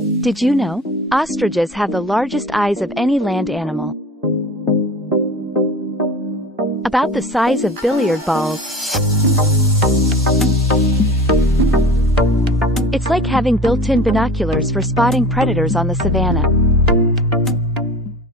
Did you know? Ostriches have the largest eyes of any land animal. About the size of billiard balls. It's like having built-in binoculars for spotting predators on the savannah.